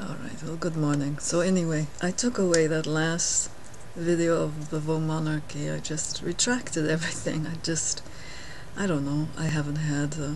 Alright, well good morning. So anyway, I took away that last video of the Vaux monarchy. I just retracted everything. I just, I don't know, I haven't had, uh,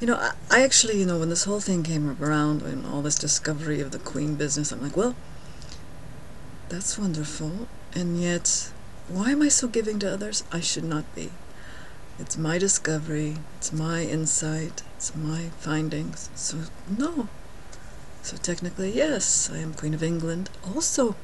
you know, I, I actually, you know, when this whole thing came around and all this discovery of the queen business, I'm like, well, that's wonderful, and yet, why am I so giving to others? I should not be. It's my discovery, it's my insight, it's my findings, so no, so technically, yes, I am Queen of England also.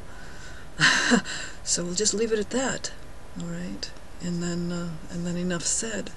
so we'll just leave it at that. All right, and then uh, and then enough said.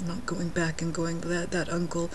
I'm not going back and going that that uncle,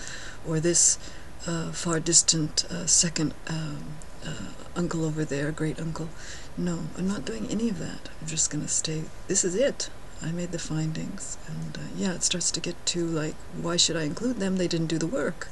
or this uh, far distant uh, second um, uh, uncle over there, great uncle. No, I'm not doing any of that. I'm just gonna stay. This is it. I made the findings, and uh, yeah, it starts to get to like, why should I include them? They didn't do the work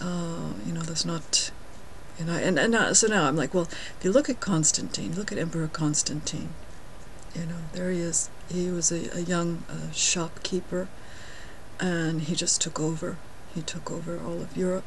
uh, you know, there's not, you know, and, and so now I'm like, well, if you look at Constantine, look at Emperor Constantine, you know, there he is. He was a, a young uh, shopkeeper, and he just took over. He took over all of Europe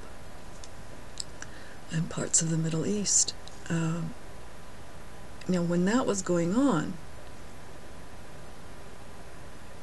and parts of the Middle East. Um, now, when that was going on,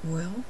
well,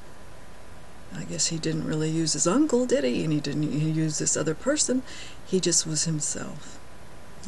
I guess he didn't really use his uncle, did he? And he didn't use this other person. He just was himself.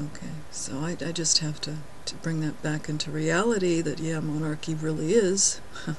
Okay, so I, I just have to, to bring that back into reality that, yeah, monarchy really is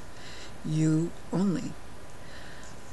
you only.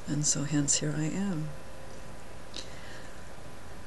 And so hence here I am.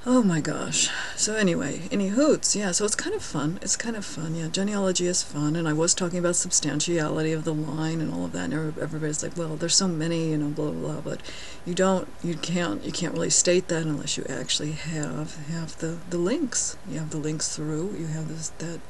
Oh my gosh. So anyway, any hoots, yeah, so it's kind of fun. It's kind of fun, yeah. Genealogy is fun, and I was talking about substantiality of the line and all of that, and everybody's like, well, there's so many, you know, blah, blah, blah, but you don't, you can't, you can't really state that unless you actually have, have the, the links. You have the links through, you have this, that,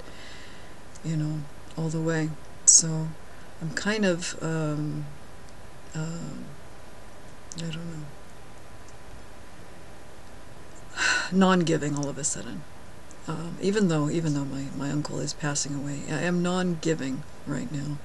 you know, all the way. So I'm kind of, um, uh, I don't know non-giving all of a sudden. Um, even though even though my, my uncle is passing away, I am non-giving right now.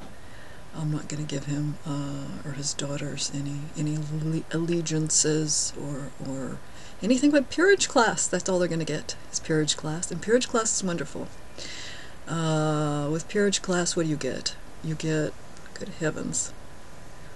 I'm not going to give him uh, or his daughters any any allegiances or or anything but peerage class. That's all they're going to get is peerage class, and peerage class is wonderful. Uh, with peerage class, what do you get? You get, good heavens,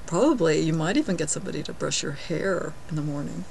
probably you might even get somebody to brush your hair in the morning.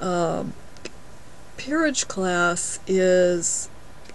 Um, peerage class is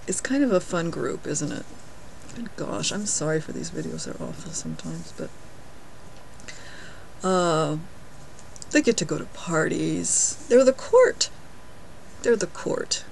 is kind of a fun group, isn't it? Gosh, I'm sorry for these videos. They're awful sometimes, but uh, they get to go to parties. They're the court. They're the court.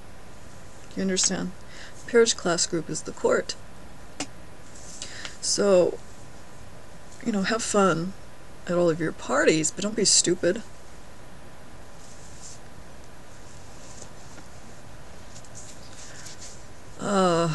You understand? Peerage class group is the court. So, you know, have fun at all of your parties, but don't be stupid. Uh,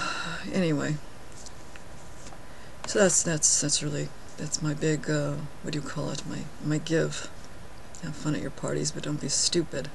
anyway. So that's, that's, that's really, that's my big, uh, what do you call it, my, my give. Have fun at your parties, but don't be stupid.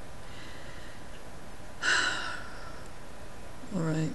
Alright.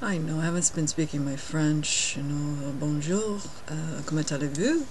I know, I haven't been speaking my French, you know, uh, bonjour, uh, comment allez-vous,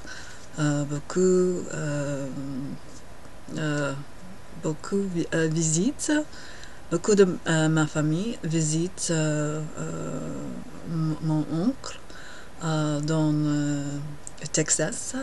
uh, beaucoup, uh, uh, beaucoup vi uh, visites, Beaucoup de euh, ma famille visite euh, mon oncle dans le Texas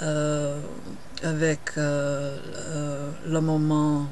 avec le moment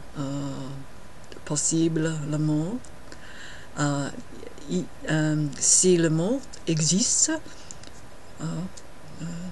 possible, le mot. si le mot existe,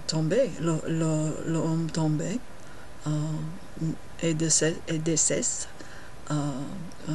tomber, l'homme tombé et décesse. Uh, uh,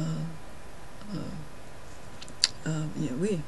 uh, yeah, oui.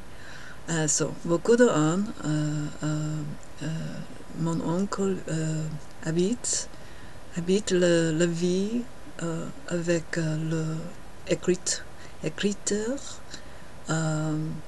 So, beaucoup de ans, mon oncle habite, habite le, la vie avec le écrit, écriteur. Um,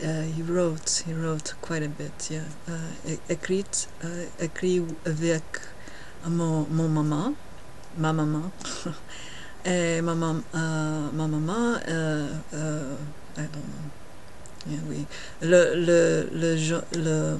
he wrote, he wrote quite a bit, yeah. écrit, écrit avec mon, mon maman, ma maman. Et ma, mam, uh, ma maman, uh, uh, I don't know. Yeah, we, le, le, le, le,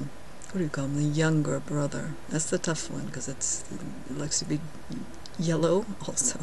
what do you call him? The younger brother. That's the tough one because it likes to be yellow also.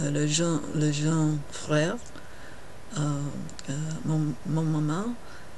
le, jeune, le jeune frère, mon, mon, maman,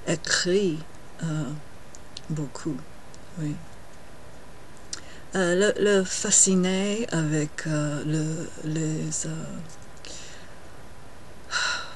écrit beaucoup, oui. le, le fasciné avec le, les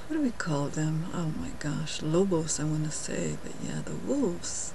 what do we call them? Oh my gosh, lobos I want to say, but yeah, the wolves.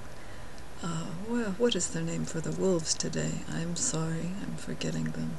Uh, well, what is their name for the wolves today? I'm sorry, I'm forgetting them.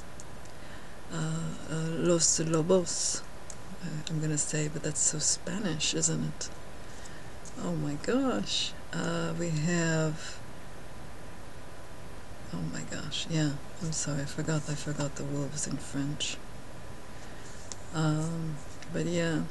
Uh, uh, los lobos, uh, I'm gonna say, but that's so Spanish, isn't it? Oh my gosh, uh, we have. Oh my gosh, yeah, I'm sorry, I forgot, I forgot the wolves in French. Um, but yeah.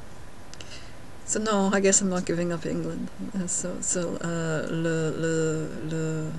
So no, I guess I'm not giving up England. Uh, so, so uh, le, le, le,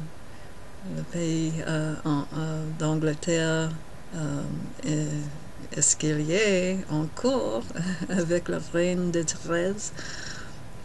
le pays uh, uh, d'Angleterre euh, est-ce qu'il y est encore avec la reine de Thérèse,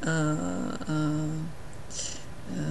euh, euh,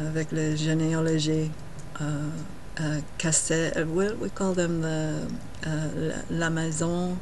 avec les généalogies cassées, well, we call them the, la, la maison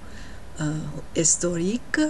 historique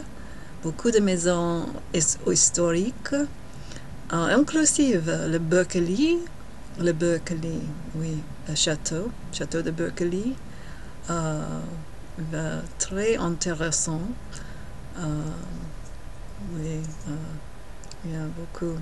beaucoup de maisons historiques, euh, inclusive le Berkeley, le Berkeley, oui, le château, château de Berkeley, euh, très intéressant. Euh, oui, il y a beaucoup.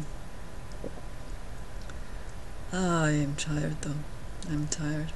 Ah, I'm tired though. I'm tired.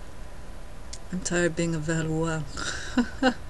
I'm tired being a Valois.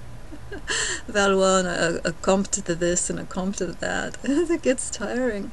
Valois a, a comp to this and a comp to that. it gets tiring.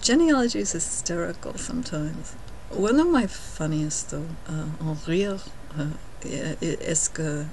Genealogy is hysterical sometimes. One of my funniest though, uh, en rire, uh, est-ce que,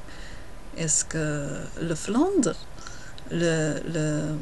est-ce que le Flandre, le, le,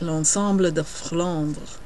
l'ensemble de Flandre,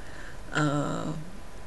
uh,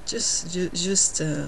just, just uh,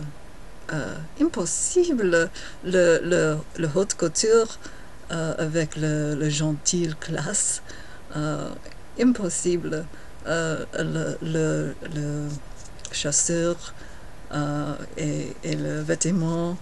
uh, impossible, le, le, le haute couture, euh, avec le, le, gentil classe. Euh, impossible. Euh, le, le, le, chasseur et, et, le vêtement,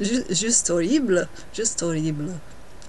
ju juste horrible, juste horrible.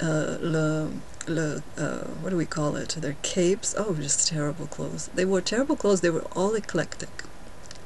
le, le, uh, what do we call it? Their capes? Oh, just terrible clothes. They wore terrible clothes. They were all eclectic.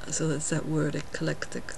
So that's that word, eclectic.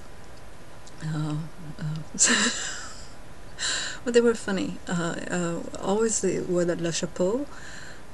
Uh, uh, but they were funny. Uh, uh, always they wore that le chapeau.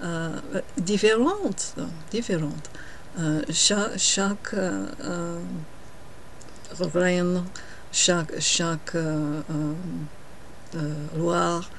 Uh, différentes, différentes. chaque chaque reine, chaque chaque Loire,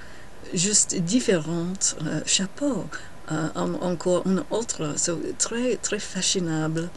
juste différentes chapeaux. encore une autre, so, très très fashionable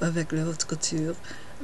avec la haute couture.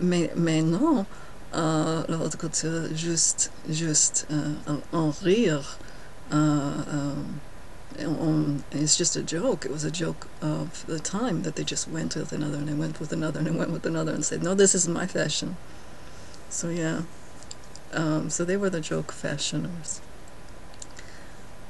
Mais, mais non, uh, haute couture juste, juste uh, en rire. It's just a joke. It was a joke of the time that they just went with another and they went with another and they went with another and said, no, this is my fashion. So yeah, um, so they were the joke fashioners.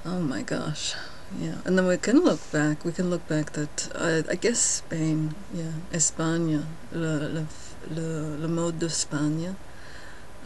Oh my gosh, yeah. And then we can look back. We can look back that uh, I guess Spain, yeah, Espagne, le, le, le, mode d'Espagne. Uh,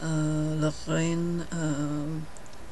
Lorraine, um,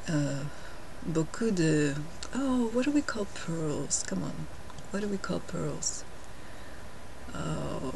uh, beaucoup de... Oh, what do we call pearls? Come on. What do we call pearls? Oh,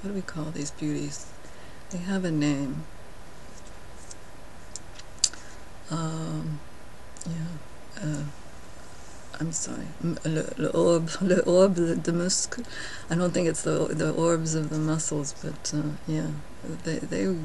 what do we call these beauties? They have a name. Um, yeah. Uh, I'm sorry. Le, le orb, le orb de muscle. I don't think it's the the orbs of the muscles, but uh, yeah, they they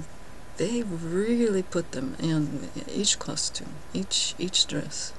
they really put them in each costume, each each dress.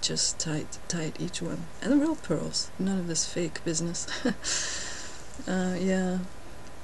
Just tight, tight, each one. And real pearls. None of this fake business. uh, yeah,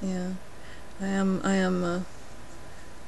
yeah. I am, I am, uh,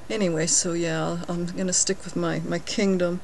anyway, so yeah, i am gonna stick with my, my kingdom.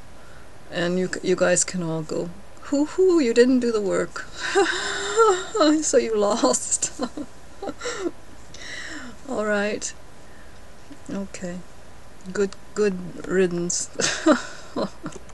And you, you guys can all go, hoo hoo, you didn't do the work. so you lost. all right. Okay. Good good riddance.